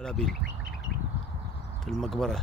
بلابيل في المقبرة.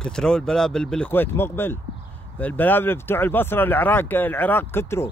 كثروا البلابل بالكويت مقبل. البلابل بتوع البصرة العراق العراق كثروا.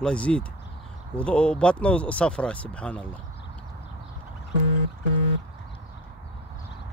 الله يزيد. وبطنه صفرة سبحان الله.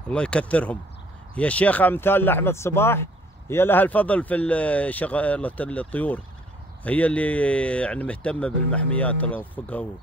الله يكثرهم. هي الشيخة أمثال لأحمد صباح هي لها الفضل في شغلة الطيور. هي اللي يعني مهتمة بالمحميات الله يوفقها